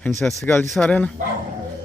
ਹਾਂਜੀ, ਸਤਿ ਸ਼੍ਰੀ ਅਕਾਲ ਜੀ ਸਾਰਿਆਂ ਨੂੰ।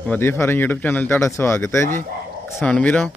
ਵਧੀਆ ਫਾਰਮ YouTube ਚੈਨਲ ਤੁਹਾਡਾ ਸਵਾਗਤ ਹੈ ਜੀ। ਕਿਸਾਨ ਵੀਰੋ,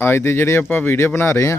ਅੱਜ ਦੀ ਜਿਹੜੀ ਆਪਾਂ ਵੀਡੀਓ ਬਣਾ ਰਹੇ ਹਾਂ,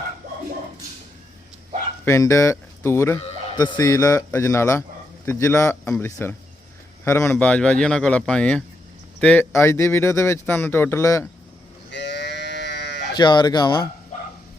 ਪਿੰਡ ਤੂਰ ਤਹਿਸੀਲ ਅਜਨਾਲਾ ਤੇ ਜ਼ਿਲ੍ਹਾ ਅੰਮ੍ਰਿਤਸਰ। ਹਰਮਨ ਬਾਜਵਾ ਜੀ ਉਹਨਾਂ ਕੋਲ ਆਪਾਂ ਆਏ ਆ ਤੇ ਅੱਜ ਦੀ ਵੀਡੀਓ ਦੇ ਵਿੱਚ ਤੁਹਾਨੂੰ ਟੋਟਲ ਚਾਰ ਗਾਵਾਂ,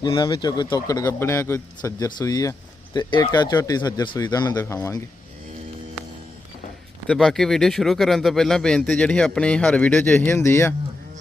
ਜਿਨ੍ਹਾਂ ਵਿੱਚੋਂ ਕੋਈ ਤੋਕੜ ਗੱਬਣਿਆ ਕੋਈ ਸੱਜਰ ਸੂਈ ਆ, ਤੇ ਇੱਕ ਆ ਝੋਟੀ ਸੱਜਰ ਸੂਈ ਤੁਹਾਨੂੰ ਦਿਖਾਵਾਂਗੇ। ਤੇ ਬਾਕੀ ਵੀਡੀਓ ਸ਼ੁਰੂ ਕਰਨ ਤੋਂ ਪਹਿਲਾਂ ਬੇਨਤੀ ਜਿਹੜੀ ਆਪਣੀ ਹਰ ਵੀਡੀਓ 'ਚ ਇਹੀ ਹੁੰਦੀ ਆ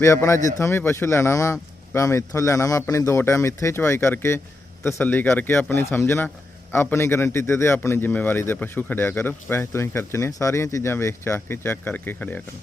ਵੀ ਆਪਣਾ ਜਿੱਥੋਂ ਵੀ ਪਸ਼ੂ ਲੈਣਾ ਵਾ, ਭਾਵੇਂ ਇੱਥੋਂ ਲੈਣਾ ਵਾ, ਆਪਣੀ ਦੋ ਟਾਈਮ ਇੱਥੇ ਹੀ ਚਵਾਈ ਕਰਕੇ, ਤਸੱਲੀ ਕਰਕੇ ਆਪਣੀ ਸਮਝਣਾ, ਆਪਣੀ ਗਾਰੰਟੀ ਤੇ ਤੇ ਆਪਣੀ ਜ਼ਿੰਮੇਵਾਰੀ ਤੇ ਪਸ਼ੂ ਖੜਿਆ ਕਰੋ। ਪੈਸੇ ਤੁਸੀਂ ਖਰਚਣੇ ਸਾਰੀਆਂ ਚੀਜ਼ਾਂ ਵੇਖ ਚਾਖ ਕੇ ਚੈੱਕ ਕਰਕੇ ਖੜਿਆ ਕਰੋ।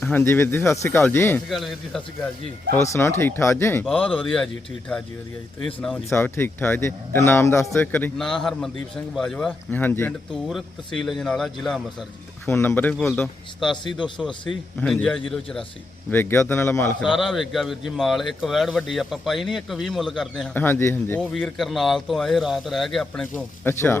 ਹਾਂਜੀ ਵੀਰ ਜੀ ਸਤਿ ਸ਼੍ਰੀ ਅਕਾਲ ਜੀ। ਸਤਿ ਸ਼੍ਰੀ ਅਕਾਲ ਵੀਰ ਜੀ ਸਤਿ ਸ਼੍ਰੀ ਅਕਾਲ ਜੀ। ਹੋਰ ਸੁਣਾਓ ਠੀਕ ਠਾਕ ਜੀ? ਬਹੁਤ ਵਧੀਆ ਜੀ ਠੀਕ ਠਾਕ ਜੀ ਵਧੀਆ ਜੀ। ਤੁਸੀਂ ਸੁਣਾਓ ਜੀ? ਸਭ ਠੀਕ ਠਾਕ ਜੀ। ਤੇ ਨਾਮ ਦੱਸ ਦਿਓ ਇੱਕ ਵਾਰੀ। ਨਾਂ ਹਰਮਨਦੀਪ ਸਿੰਘ ਬਾਜਵਾ ਹਾਂਜੀ। ਪਿੰਡ ਤੂਰ ਤਹਿਸੀਲ ਅਜਨਾਲਾ ਜ਼ਿਲ੍ਹਾ ਅੰਮ੍ਰਿਤਸਰ ਜੀ। ਫੋਨ ਨੰਬਰ ਵੀ ਬੋਲ ਦਿਓ। 87280 ਹਾਂਜੀ। 50084 ਵੇਖ ਗਿਆ ਉਹਦੇ ਨਾਲ ਮਾਲ ਫਿਰ ਸਾਰਾ ਵੇਗਾ ਵੀਰ ਜੀ ਮਾਲ ਇੱਕ ਵੈੜ ਵੱਡੀ ਆਪਾਂ ਪਾਈ ਨਹੀਂ ਇੱਕ 20 ਮੁੱਲ ਕਰਦੇ ਹਾਂ। ਹਾਂਜੀ ਹਾਂਜੀ। ਉਹ ਵੀਰ ਕਰਨਾਲ ਤੋਂ ਆਏ ਰਾਤ ਰਹਿ ਗਏ ਆਪਣੇ ਕੋਲ। ਅੱਛਾ। ਦੋ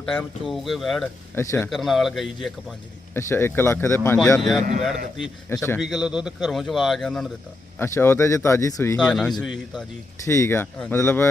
ਟਾਈਮ ਚੋ ਕੇ ਵੈੜ ਅੱਛਾ। ਕਰਨਾਲ ਗਈ ਜੀ ਇੱਕ ਪੰਜ ਦੀ। ਅੱਛਾ 1 ਲੱਖ ਦੇ 5000 5000 ਦੀ। ਵੈੜ ਦਿੱਤੀ। ਅੱਛਾ। 26 ਕਿਲੋ ਦੁੱਧ ਘਰੋਂ ਚਵਾ ਕੇ ਉਹਨਾਂ ਨੂੰ ਦਿੱਤਾ। ਅੱਛਾ ਉਹ ਤੇ ਜੇ ਤਾਜੀ ਸੂਈ ਹੀ ਹੈ ਨਾ ਤਾਜੀ। ਸੂਈ ਸੀ ਤਾਜੀ। ਠੀਕ ਆ। ਮਤਲਬ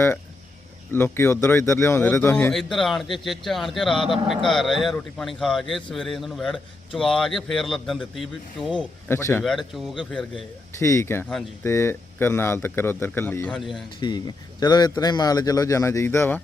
ਲੋਕੀ ਉਧਰੋਂ ਇੱਧਰ ਲਿਆਉਂਦੇ ਨੇ ਤੁਸੀਂ। ਇੱਧਰ ਆਣ ਕੇ ਚਿੱਚ ਆਣ ਕੇ ਰਾਤ ਆਪਣੇ ਘਰ ਰਹੇ ਆ ਰੋਟੀ ਪਾਣੀ ਖਾ ਕੇ ਸਵੇਰੇ ਇਹਨਾਂ ਨੂੰ ਵੈੜ ਚਵਾ ਕੇ ਫੇਰ ਲੱਦਣ ਦਿੱਤੀ ਵੀ ਚੋ ਵੱਡੀ। ਵੈੜ ਚੋ ਕੇ ਫੇਰ ਗਏ ਆ। ਠੀਕ ਆ ਹਾਂਜੀ। ਤੇ ਕਰਨਾਲ ਤੱਕ ਉਧਰ ਕੱਲੀ ਆ। ਹਾਂਜੀ ਠੀਕ ਹੈ। ਚਲੋ ਇਤਨਾ ਹੀ ਮਾਲ ਚਲੋ ਜਾਣਾ ਚਾਹੀਦਾ ਵਾ।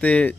ਤੇ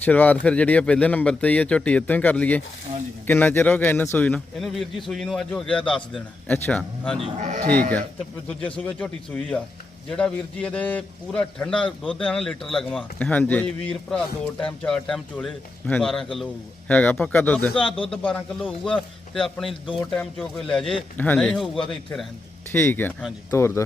ਸ਼ੁਰੂਆਤ ਫਿਰ ਜਿਹੜੀ ਆ ਪਹਿਲੇ ਨੰਬਰ ਤੇ ਹੀ ਆ ਝੋਟੀ ਇੱਥੋਂ ਹੀ ਕਰ ਲਈਏ। ਹਾਂਜੀ ਕਿੰਨਾ ਚਿਰ ਹੋ ਗਿਆ ਇਹਨੂੰ ਸੂਈ ਨੂੰ? ਇਹਨੂੰ ਵੀਰ ਜੀ ਸੂਈ ਨੂੰ ਅੱਜ ਹੋ ਗਿਆ 10 ਦਿਨ। ਅੱਛਾ। ਹਾਂਜੀ। ਠੀਕ ਆ ਤੇ ਦੂਜੇ ਸੂਬੇ ਝੋਟੀ ਸੂਈ ਆ। ਜਿਹੜਾ ਵੀਰ ਜੀ ਇਹਦੇ ਪੂਰਾ ਠੰਡਾ ਦੁੱਧ ਆ ਨਾ ਲੀਟਰ ਲਗਵਾ। ਹਾਂਜੀ। ਕੋਈ ਵੀਰ ਭਰਾ ਦੋ ਟਾਈਮ ਚਾਰ ਟਾਈਮ ਚੋਲੇ ਹਾਂਜੀ। 12 ਕਿਲੋ ਹੋਊਗਾ। ਹੈਗਾ ਪੱਕਾ ਦੁੱਧ। ਪੱਕਾ ਦੁੱਧ 12 ਕਿਲੋ ਹੋਊਗਾ ਤੇ ਆਪਣੀ ਦੋ ਟਾਈਮ ਚੋ ਕੋਈ ਲੈ ਜੇ। ਨਹੀਂ ਹੋਊਗਾ ਤੇ ਇੱਥੇ ਰਹਿਣ ਦੇ ਠੀਕ ਹਾਂਜੀ। ਤੋਰ ਦੋ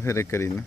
ਫਿਰ ਇੱਕ ਵਾਰੀ ਨਾ।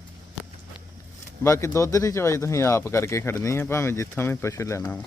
ਬਾਕੀ ਦੁੱਧ ਦੀ ਚਵਾਈ ਤੁਸੀਂ ਆਪ ਕਰਕੇ ਖੜਨੀ ਆ ਭਾਵੇਂ ਜਿੱਥੋਂ ਵੀ ਪਸ਼ੂ ਲੈਣਾ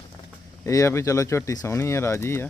ਇਹ ਆ ਵੀ ਚਲੋ ਝੋਟੀ ਸੋਹਣੀ ਆ ਰਾਜੀ ਆ।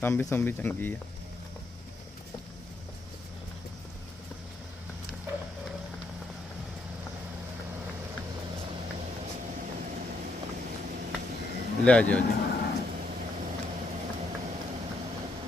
ਸੰਭੀ ਸੰਭੀ ਚੰਗੀ ਆ। ਲੈ ਜਾਓ ਜੀ।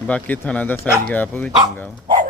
ਬਾਕੀ ਥਣਾ ਦਾ ਸਾਈਜ਼ ਗੈਪ ਵੀ ਚੰਗਾ ਵਾ।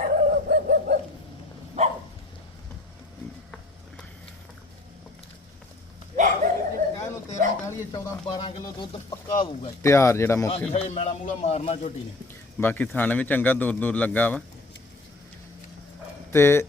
ਨੂੰ 13 ਕਾਲੀ 14 12 ਕਿਲੋ ਦੁੱਧ ਪੱਕਾ ਹੋਊਗਾ ਤਿਆਰ ਜਿਹੜਾ ਹਜੇ ਮੈਲਾ ਮੂਲਾ ਮਾਰਨਾ ਝੋਟੀ ਨੇ। ਬਾਕੀ ਥਾਣੇ ਵੀ ਚੰਗਾ ਦੂਰ ਦੂਰ ਲੱਗਾ ਵਾ। ਤੇ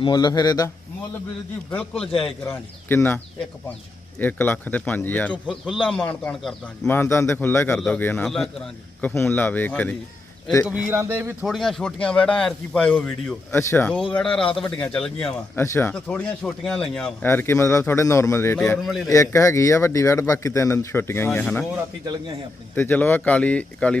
ਮੁੱਲ ਫਿਰ ਇਹਦਾ? ਮੁੱਲ ਵੀਰ ਜੀ ਬਿਲਕੁਲ ਜਾਇਜ਼ ਕਰਾਂ ਜੀ ਕਿੰਨਾ? 1 5 1 ਲੱਖ ਤੇ 5000 ਚੋ ਖੁੱਲਾ ਮਾਨ ਤਾਨ ਕਰਦਾ ਜੀ। ਮਾਨਤਾਨ ਤੇ ਖੁੱਲਾ ਹੀ ਕਰ ਦੋਗੇ ਨਾ। ਖੁੱਲਾ ਕਫੂਨ ਲਾਵੇ ਇੱਕ ਵਾਰੀ ਇੱਕ ਵੀਰ ਆਂਦੇ ਵੀ ਥੋੜੀਆਂ ਛੋਟੀਆਂ ਵੈੜਾਂ ਐਰਕੀ ਪਾਇਓ ਵੀਡੀਓ। ਅੱਛਾ। ਦੋ ਵੈੜਾਂ ਰਾਤ ਵੱਡੀਆਂ ਚੱਲ ਗਈਆਂ ਵਾ। ਅੱਛਾ। ਤੇ ਥੋੜੀਆਂ ਛੋਟੀਆਂ ਲਈਆਂ ਵਾ। ਐਰ ਕੀ ਮਤਲਬ ਥੋੜੇ ਨਾਰਮਲ ਰੇਟ ਆ। ਇੱਕ ਹੈਗੀ ਆ ਵੱਡੀ ਵੜ ਬਾਕੀ ਤਿੰਨ ਛੋਟੀਆਂ ਹੀ ਆ ਹਨਾ? ਦੋ ਰਾਤੀ ਚੱਲ ਗਈਆਂ ਸੀ ਆਪਣੀਆਂ। ਤੇ ਚਲੋ ਆ ਕਾਲੀ ਕਾਲੀ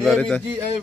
ਬਾਰੇ ਤਾਂ ਜੀ ਇਹ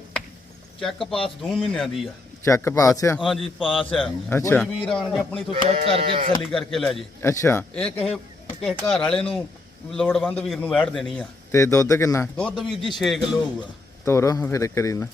ਚੈੱਕ ਪਾਸ 2 ਮਹੀਨਿਆਂ ਦੀ ਆ। ਚੱਕ ਪਾਸ ਆ? ਹਾਂਜੀ ਪਾਸ ਆ। ਅੱਛਾ। ਕੋਈ ਵੀਰ ਆਣ ਕੇ ਆਪਣੀ ਤੋਂ ਚੈੱਕ ਕਰਕੇ ਤਸੱਲੀ ਕਰਕੇ ਲੈ ਜੇ। ਅੱਛਾ। ਇਹ ਕਿਸੇ ਕਿਸੇ ਘਰ ਵਾਲੇ ਨੂੰ ਲੋੜਵੰਦ ਵੀਰ ਨੂੰ ਵੈੜ ਦੇਣੀ ਆ। ਤੇ ਦੁੱਧ ਕਿੰਨਾ? ਦੁੱਧ ਵੀਰ ਜੀ 6 ਕਿਲੋ ਹੋਊਗਾ। ਤੋਰੋ ਹਾਂ ਫਿਰ ਇੱਕ ਵਾਰੀ ਨਾ।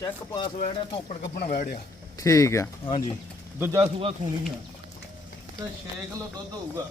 ਚੈੱਕ ਪਾਸ ਵੈੜਿਆ ਧੋਪੜ ਕੱਪਣਾ ਵੈੜਿਆ ਠੀਕ ਆ। ਹਾਂਜੀ। ਦੂਜਾ ਸੂਆ ਥੂਣੀ ਆ। ਤੇ 6 ਕਿਲੋ ਦੁੱਧ ਹੋਊਗਾ।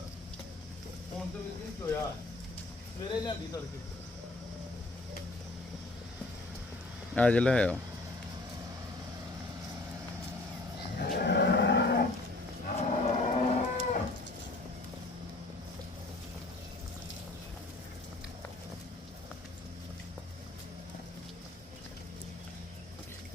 ਹੁਣ ਤੇ ਵੀਰ ਜੀ ਚੋਇਆ ਸਵੇਰੇ ਲਿਆਂਦੀ ਤੜਕੇ। ਅੱਜ ਲੈ ਆਓ।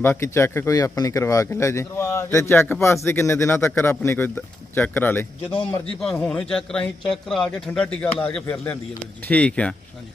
ਬਾਕੀ ਚੈੱਕ ਕੋਈ ਆਪਣੀ ਕਰਵਾ ਕੇ ਲੈ ਜੇ। ਕਰਵਾ ਤੇ ਚੈੱਕ ਪਾਸ ਦੀ ਕਿੰਨੇ ਦਿਨਾਂ ਤੱਕ ਆਪਣੀ ਕੋਈ ਚੈੱਕ ਕਰਾ ਲੇ? ਜਦੋਂ ਮਰਜ਼ੀ ਭਾਵੇਂ ਹੁਣੇ ਚੈੱਕ ਕਰਾਈ ਚੈੱਕ ਕਰਾ ਕੇ ਠੰਡਾ ਟੀਕਾ ਲਾ ਕੇ ਫਿਰ ਲਿਆਂਦੀ ਹੈ ਵੀਰ ਜੀ। ਠੀਕ ਆ। ਹਾਂਜੀ।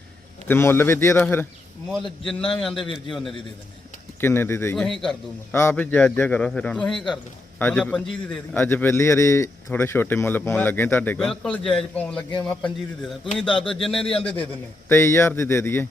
ਤੇ ਮੁੱਲ ਵੀ ਦੀ ਫਿਰ? ਮੁੱਲ ਜਿੰਨਾ ਵੀ ਆਂਦੇ ਵੀਰ ਜੀ ਉਹਨੇ ਦੀ ਦੇ ਦਿੰਦੇ ਕਿੰਨੇ ਦੀ ਦੇਈਏ ਤੁਸੀਂ ਕਰ ਦੋ ਆਪ ਹੀ ਜਾਇਜ਼ ਕਰੋ ਫਿਰ ਹੁਣ। ਤੁਸੀਂ ਕਰ ਦੋ ਅੱਜ- ਅੱਜ ਪੰਜੀ ਦੀ ਦੇ ਦੀ ਅੱਜ ਪਹਿਲੀ ਵਾਰੀ ਥੋੜੇ ਛੋਟੇ ਮੁੱਲ ਪਾਉਣ ਲੱਗੇ ਤੁਹਾਡੇ ਕੋਲ। ਬਿਲਕੁਲ ਜਾਇਜ਼ ਪਾਉਣ ਲੱਗੇ ਮੈਂ ਪੰਜੀ ਦੀ ਦੇ ਦਾਂ। ਤੁਸੀਂ ਦੱਸ ਦੋ ਜਿੰਨੇ ਦੀ ਆਂਦੇ ਦੇ ਦਿੰਨੇ 23000 ਦੀ ਦੇ ਦਈਏ।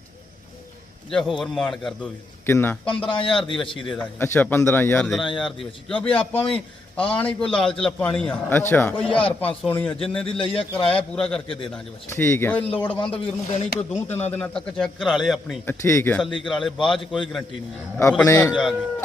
ਜਾਂ ਹੋਰ ਮਾਣ ਕਰ ਦੋ ਵੀਰ ਕਿੰਨਾ? 15000 ਦੀ ਵੱਛੀ ਦੇ ਦਾਂਗੇ। ਅੱਛਾ 15000 ਦੀ। 15000 ਦੀ ਵੱਛੀ। ਕਿਉਂਕਿ ਆਪਾਂ ਵੀ ਆਣ ਹੀ ਕੋਈ ਲਾਲਚ ਲੱਪਾਣੀ ਆ। ਅੱਛਾ। ਕੋਈ 1500 ਨਹੀਂ ਆ। ਜਿੰਨੇ ਦੀ ਲਈ ਆ ਕਿਰਾਇਆ ਪੂਰਾ ਕਰਕੇ ਦੇ ਦਾਂਗੇ ਵੱਛੀ ਠੀਕ ਹੈ। ਕੋਈ ਲੋੜਵੰਦ ਵੀਰ ਨੂੰ ਦੇਣੀ ਕੋਈ ਦੋ ਤਿੰਨਾਂ ਦਿਨਾਂ ਤੱਕ ਚੈੱਕ ਕਰਾ ਲੇ ਆਪਣੀ। ਠੀਕ ਹੈ। ਤਸੱਲੀ ਕਰਾ ਲੇ ਬਾਅਦ ਚ ਕੋਈ ਗਰੰਟੀ ਨਹੀਂ ਹੈ। ਆਪਣੇ।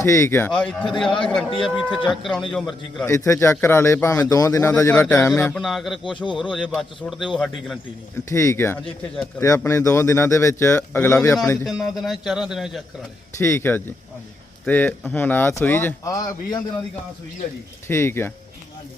ਠੀਕ ਹੈ। ਆ ਇੱਥੇ ਦੀ ਆਹ ਗਰੰਟੀ ਆ ਵੀ ਇੱਥੇ ਚੈੱਕ ਕਰਾਉਣੀ ਜੋ ਮਰਜ਼ੀ ਕਰਾ ਲੇ। ਇੱਥੇ ਚੈੱਕ ਕਰਾ ਲੇ ਭਾਵੇਂ ਦੋ ਦਿਨਾਂ ਦਾ ਜਿਹੜਾ ਟਾਈਮ ਹੈ। ਨਾ ਕਰੇ ਕੁਝ ਹੋਰ ਹੋ ਜੇ ਬੱਚ ਸੁੱਟ ਦੇ ਉਹ ਸਾਡੀ ਗਰੰਟੀ ਨਹੀਂ ਠੀਕ ਹੈ। ਹਾਂਜੀ ਇੱਥੇ ਚੈੱਕ ਤੇ ਕਰਾ ਆਪਣੇ ਦੋ ਦਿਨਾਂ ਦੇ ਵਿੱਚ ਅਗਲਾ ਵੀ ਆਪਣੀ ਤਿੰਨਾਂ ਦਿਨਾਂ ਚਾਰਾਂ ਦਿਨਾਂ ਚੈੱਕ ਕਰਾ ਲੇ। ਠੀਕ ਹੈ ਜੀ। ਹਾਂਜੀ। ਤੇ ਹੁਣ ਆ ਸੂਈ ਜੇ? ਆ 20 ਦਿਨਾਂ ਦੀ ਗਾਂ ਸੂਈ ਆ ਜੀ। ਠੀਕ ਹੈ ਹਾਂਜੀ।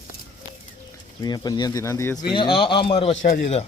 ਵੀਆਂ ਪੰਜੀਆਂ ਦਿਨਾਂ ਦੀ ਇਹ ਸੂਈ ਆ। ਆ ਮਰ ਵੱਛਾ ਜੀ ਦਾ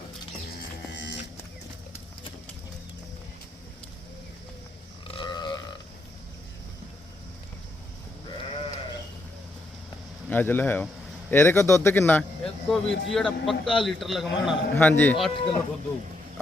ਅੱਜ ਲੈ ਆਓ। ਇਹਦੇ ਕੋਲ ਦੁੱਧ ਕਿੰਨਾ? ਇੱਕੋ ਵੀਰ ਜੀ ਜਿਹੜਾ ਪੱਕਾ ਲੀਟਰ ਲਗਵਾਣਾ ਹਾਂਜੀ। 8 ਕਿਲੋ ਦੁੱਧ ਹੋਊ।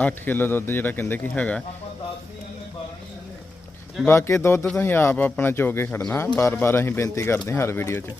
8 ਕਿਲੋ ਦੁੱਧ ਜਿਹੜਾ ਕਹਿੰਦੇ ਕੀ ਹੈਗਾ ਆਪਾਂ 10 ਨਹੀਂ 12 ਨਹੀਂ ਬਾਕੀ ਦੁੱਧ ਤੁਸੀਂ ਆਪ ਆਪਣਾ ਚੋ ਕੇ ਖੜਨਾ ਬਾਰ-ਬਾਰ ਅਸੀਂ ਬੇਨਤੀ ਕਰਦੇ ਹਾਂ ਹਰ ਵੀਡੀਓ 'ਚ।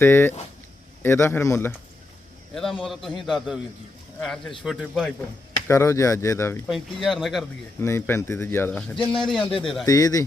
ਤੇ ਇਹਦਾ ਫਿਰ ਮੁੱਲ? ਇਹਦਾ ਮੁੱਲ ਤੁਸੀਂ ਦੱਸ ਦਿਓ ਵੀਰ ਜੀ। ਯਾਰ ਜੇ ਛੋਟੇ ਭਾਈ ਤੋਂ ਕਰੋ ਜੀ ਅੱਜ ਇਹਦਾ ਵੀ। 35000 ਨਾ ਕਰ ਦਈਏ। ਨਹੀਂ 35 ਤੇ ਜ਼ਿਆਦਾ ਫਿਰ। ਜਿੰਨੇ ਦੀ ਆਂਦੇ ਦੇ ਦਾਂਗੇ। 30 ਦੀ?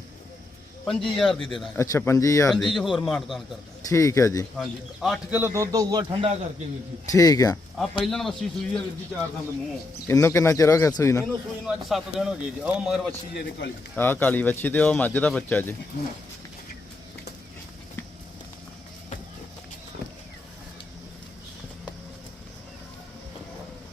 25000 ਦੀ ਦੇ ਦਾਂਗੇ ਅੱਛਾ 25000 ਪੰਜੀ ਦੀ। ਚ ਹੋਰ ਮਾਨਤਾਨ ਕਰਦਾ। ਠੀਕ ਹੈ ਜੀ। ਹਾਂਜੀ 8 ਕਿਲੋ ਦੁੱਧ ਹੋਊਗਾ ਠੰਡਾ ਕਰਕੇ ਵੀਰ ਜੀ। ਠੀਕ ਹੈ। ਆ ਪਹਿਲਾਂ ਵੱਛੀ ਸੂਈ ਆ ਵੀਰ ਜੀ ਚਾਰ ਦੰਦ ਮੂੰਹ। ਇਹਨੂੰ ਕਿੰਨਾ ਚਿਰ ਹੋ ਗਿਆ ਸੂਈ ਨੂੰ? ਇਹਨੂੰ ਸੂਈ ਨੂੰ ਅੱਜ 7 ਦਿਨ ਹੋ ਗਏ ਜੀ। ਉਹ ਮਗਰ ਵੱਛੀ ਜੀ ਇਹਦੀ ਕਾਲੀ। ਆਹ ਕਾਲੀ ਵੱਛੀ ਤੇ ਉਹ ਮੱਝ ਦਾ ਬੱਚਾ ਜੀ।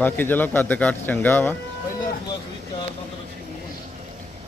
ਬਾਕੀ ਚਲੋ ਕੱਦ ਕਾਠ ਚੰਗਾ ਵਾ।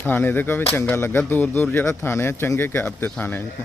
ਥਾਣੇ ਦੇ ਕੋ ਵੀ ਚੰਗਾ ਲੱਗਾ। ਦੂਰ ਦੂਰ ਜਿਹੜਾ ਥਾਣੇ ਆ ਚੰਗੇ ਕੈਬ ਤੇ ਥਾਣੇ ਆ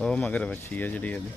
ਉਹ ਮਗਰ ਵੱਛੀ ਆ ਜਿਹੜੀ ਇਹਦੀ।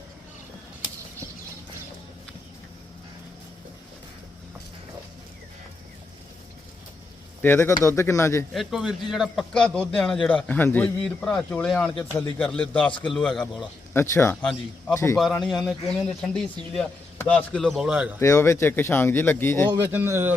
ਤੇ ਇਹਦੇ ਕੋ ਦੁੱਧ ਕਿੰਨਾ ਜੇ? ਇੱਕੋ ਵੀਰ ਜੀ ਜਿਹੜਾ ਪੱਕਾ ਦੁੱਧ ਆਣਾ ਜਿਹੜਾ ਹਾਂਜੀ। ਕੋਈ ਵੀਰ ਭਰਾ ਚੋਲੇ ਆਣ ਕੇ ਤਸੱਲੀ ਕਰ ਲੇ 10 ਕਿਲੋ ਹੈਗਾ ਬੋਲਾ। ਅੱਛਾ। ਹਾਂਜੀ। ਆਪਾਂ ਠੀਕ। 12 ਨਹੀਂ ਆਨੇ ਕੋਨੇ ਦੇ ਠੰਡੀ ਸੀ ਲਿਆ 10 ਕਿਲੋ ਬੋਲਾ ਹੈਗਾ। ਤੇ ਉਹ ਵਿੱਚ ਇੱਕ ਛਾਂਗ ਜੀ ਲੱਗੀ ਜੇ। ਉਹ ਵਿੱਚ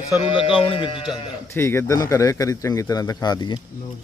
ਸਰੂ ਲੱਗਾ ਉਹ ਨਹੀਂ ਵੀਰ ਜੀ ਚੱਲਦਾ। ਠੀਕ ਇੱਧਰ ਨੂੰ ਕਰੇ ਕਰੀ ਚੰਗੀ ਤਰ੍ਹਾਂ ਦਿਖਾ ਦਈਏ। ਲੋ ਜੀ।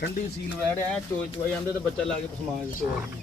ਠੰਡੀ ਸੀਲ ਵੜਿਆ ਚੋਚ ਚਵਾਈ ਜਾਂਦੇ ਤੇ ਬੱਚਾ ਲਾ ਕੇ ਪਸਮਾਨ ਚੋਚ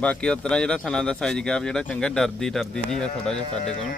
ਬਾਕੀ ਉਸ ਤਰ੍ਹਾਂ ਜਿਹੜਾ ਥਣਾ ਦਾ ਸਾਈਜ਼ ਗੈਪ ਜਿਹੜਾ ਚੰਗਾ ਡਰਦੀ ਡਰਦੀ ਜੀ ਆ ਥੋੜਾ ਜਿਹਾ ਸਾਡੇ ਕੋਲ।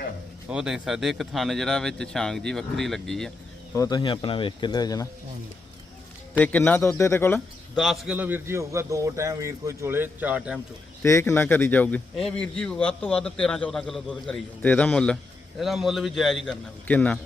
ਉਹ ਦੇਖ ਸਕਦੇ ਇੱਕ ਥਣ ਜਿਹੜਾ ਵਿੱਚ ਛਾਂਗ ਜੀ ਵੱਖਰੀ ਲੱਗੀ ਆ ਉਹ ਤੁਸੀਂ ਆਪਣਾ ਵੇਖ ਕੇ ਲਿਓ ਜਣਾ ਤੇ ਕਿੰਨਾ ਦੁੱਧ ਇਹਦੇ ਕੋਲ? 10 ਕਿਲੋ ਵੀਰ ਜੀ ਹੋਊਗਾ ਦੋ ਟਾਈਮ ਵੀਰ ਕੋਈ ਚੋਲੇ ਚਾਰ ਟਾਈਮ ਚੋਲੇ। ਤੇ ਇਹ ਕਿੰਨਾ ਕਰੀ ਜਾਊਗੀ? ਇਹ ਵੀਰ ਜੀ ਵੱਧ ਤੋਂ ਵੱਧ 13 14 ਕਿਲੋ ਦੁੱਧ ਕਰੀ ਜਾਊ ਤੇ ਇਹਦਾ ਮੁੱਲ? ਇਹਦਾ ਮੁੱਲ ਵੀ ਜਾਇਜ਼ ਹੀ ਕਰਨਾ ਕਿੰਨਾ?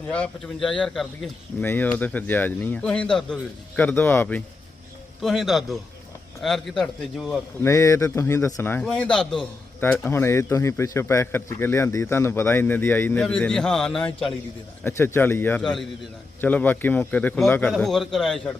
50 55000 ਕਰ ਦਈਏ। ਨਹੀਂ ਉਹ ਤੇ ਫਿਰ ਜਾਇਜ਼ ਨਹੀਂ ਆ। ਤੁਸੀਂ ਦੱਸ ਦਿਓ ਵੀਰ ਜੀ। ਕਰ ਦੋ ਆਪ ਹੀ। ਤੁਸੀਂ ਦੱਸ ਦਿਓ। ਯਾਰ ਕੀ ਧੜ ਤੇ ਜੋ ਆਖੋ। ਨਹੀਂ ਇਹ ਤੇ ਤੁਸੀਂ ਦੱਸਣਾ ਹੈ। ਤੁਸੀਂ ਦੱਸ ਦਿਓ। ਤਾਂ ਹੁਣ ਇਹ ਤੁਸੀਂ ਪਿੱਛੋਂ ਪੈਸੇ ਖਰਚ ਕੇ ਲਿਆਂਦੀ ਤੁਹਾਨੂੰ ਪਤਾ ਇੰਨੇ ਦੀ ਆਈ ਇੰਨੇ ਦੀ ਦੇਣੀ। ਹਾਂ ਨਾ ਹੀ 40 ਦੀ ਦੇ ਅੱਛਾ 40000 ਦੀ। 40 ਦੀ ਦੇ ਚਲੋ ਬਾਕੀ ਮੌਕੇ ਤੇ ਖੁੱਲਾ ਕਰ ਦਿਓ। ਹੋਰ ਕਿਰਾਏ ਛੱਡ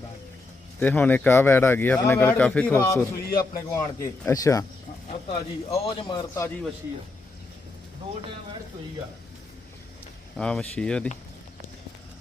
ਤੇ ਹੁਣ ਇੱਕ ਆ ਵੈੜ ਆ ਗਈ ਆਪਣੇ ਕੋਲ ਕਾਫੀ ਖੂਬਸੂਰਤ। ਸੂਈ ਆ ਆਪਣੇ ਕੋਲ ਆਣ ਕੇ। ਅੱਛਾ। ਆ ਤਾਜੀ ਉਹ ਜੇ ਮਗਰ ਤਾਜੀ ਵਛੀ ਆ। ਦੋ ਟਾਈਮ ਵੈੜ ਸੂਈ ਆ। ਆ ਵਸ਼ੀ ਉਹਦੀ।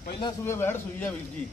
ਪਹਿਲਾਂ ਸੂਏ ਵੈੜ ਸੂਈ ਆ ਵੀਰ ਜੀ।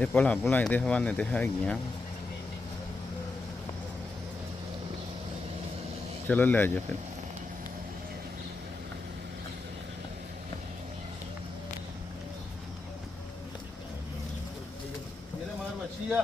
ਇਹ ਭਲਾ ਭੁਲਾ ਦੇ ਹਵਾਨੇ ਤੇ ਹੈਗੀਆਂ। ਚਲੋ ਲੈ ਜਾ ਫਿਰ ਇਹਦੇ ਮਗਰ ਵਛੀ ਆ।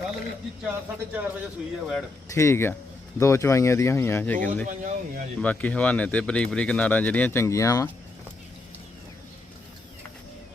ਕੱਲ ਵੀਰ ਜੀ 4 4:30 ਵਜੇ ਸੂਈ ਆ ਵੈੜ। ਠੀਕ ਆ। ਦੋ ਚਵਾਈਆਂ ਦੀਆਂ ਹੋਈਆਂ ਜੇ ਦੋ ਕਹਿੰਦੇ। ਦਵਾਈਆਂ ਹੋਈਆਂ ਜੀ। ਬਾਕੀ ਹਵਾਨੇ ਤੇ ਬਰੀਕ ਬਰੀਕ ਨਾੜਾਂ ਜਿਹੜੀਆਂ ਚੰਗੀਆਂ ਵਾ।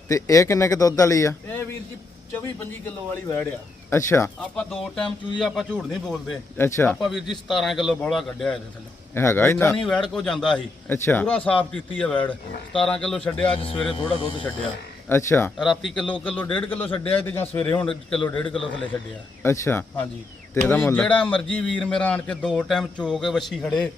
ਤੇ ਇਹ ਕਿੰਨੇ ਕ ਦੁੱਧ ਵਾਲੀ ਆ? ਇਹ ਵੀਰ ਜੀ 24 25 ਕਿਲੋ ਵਾਲੀ ਵੈੜ ਆ। ਅੱਛਾ। ਆਪਾਂ ਦੋ ਟਾਈਮ ਚੂਈ ਆਪਾਂ ਝੂਠ ਨਹੀਂ ਬੋਲਦੇ। ਅੱਛਾ। ਆਪਾਂ ਵੀਰ ਜੀ 17 ਕਿਲੋ ਬੋਲਾ ਕੱਢਿਆ ਇਹਦੇ ਥੱਲੇ। ਇਹ ਹੈਗਾ ਇਹਨਾਂ ਨਹੀਂ ਵੈੜ ਕੋ ਜਾਂਦਾ ਸੀ। ਅੱਛਾ। ਪੂਰਾ ਸਾਫ਼ ਕੀਤੀ ਆ ਵੈੜ। 17 ਕਿਲੋ ਛੱਡਿਆ ਅੱਜ ਸਵੇਰੇ ਥੋੜਾ ਦੁੱਧ ਛੱਡਿਆ। ਅੱਛਾ। ਰਾਤੀ ਕਿਲੋ ਕਿਲੋ ਡੇਢ ਕਿਲੋ ਛੱਡਿਆ ਤੇ ਜਾਂ ਸਵੇਰੇ ਹੁਣ ਕਿਲੋ ਡੇਢ ਕਿਲੋ ਥੱਲੇ ਛੱਡਿਆ। ਅੱਛਾ। ਹਾਂਜੀ। ਤੇ ਇਹਦਾ ਮੁੱਲ? ਜਿਹੜਾ ਮਰਜ਼ੀ ਵੀਰ ਮੇਰਾ ਆਣ ਕੇ ਦੋ ਟਾਈਮ ਚੋ ਕੇ ਵੱਛੀ ਖੜੇ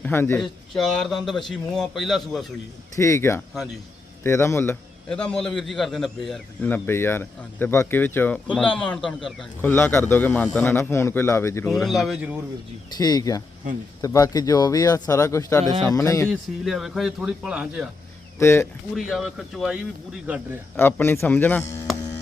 ਹਾਂਜੀ। ਚਾਰ ਦੰਦ ਵੱਛੀ ਮੂੰਹ ਪਹਿਲਾ ਸੂਆ ਸੂਈ। ਠੀਕ ਆ। ਹਾਂਜੀ। ਤੇ ਇਹਦਾ ਮੁੱਲ? ਇਹਦਾ ਮੁੱਲ ਵੀਰ ਜੀ ਕਰਦੇ 90000 ਰੁਪਏ। 90000 ਹਾਂਜੀ। ਤੇ ਬਾਕੀ ਵਿੱਚੋਂ ਖੁੱਲਾ ਮਾਨ ਤਾਨ ਕਰ ਦਾਂਗੇ। ਖੁੱਲਾ ਕਰ ਦੋਗੇ ਮਾਨਤਾ ਨਾ ਨਾ? ਫੋਨ ਕੋਈ ਲਾਵੇ ਜ਼ਰੂਰ ਫੋਨ ਲਾਵੇ ਜਰੂਰ ਵੀਰ ਜੀ। ਠੀਕ ਆ। ਹਾਂਜੀ। ਤੇ ਬਾਕੀ ਜੋ ਵੀ ਆ ਸਾਰਾ ਕੁਝ ਤੁਹਾਡੇ ਸਾਹਮਣੇ ਹੀ ਆ। ਠੰਡੀ ਸੀ ਲਿਆ ਵੇਖੋ ਇਹ ਥੋੜੀ ਭਲਾਂ ਆ ਤੇ ਪੂਰੀ ਆ ਵੇਖੋ ਚਵਾਈ ਵੀ ਪੂਰੀ ਗੱਡ ਰਿਹਾ। ਆਪਣੀ ਸਮਝਣਾ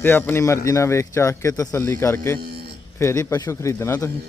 ਤੇ ਆਪਣੀ ਮਰਜ਼ੀ ਨਾਲ ਵੇਖ ਚਾਖ ਕੇ ਤਸੱਲੀ ਕਰਕੇ ਫੇਰ ਹੀ ਪਸ਼ੂ ਖਰੀਦਣਾ ਤੁਸੀਂ।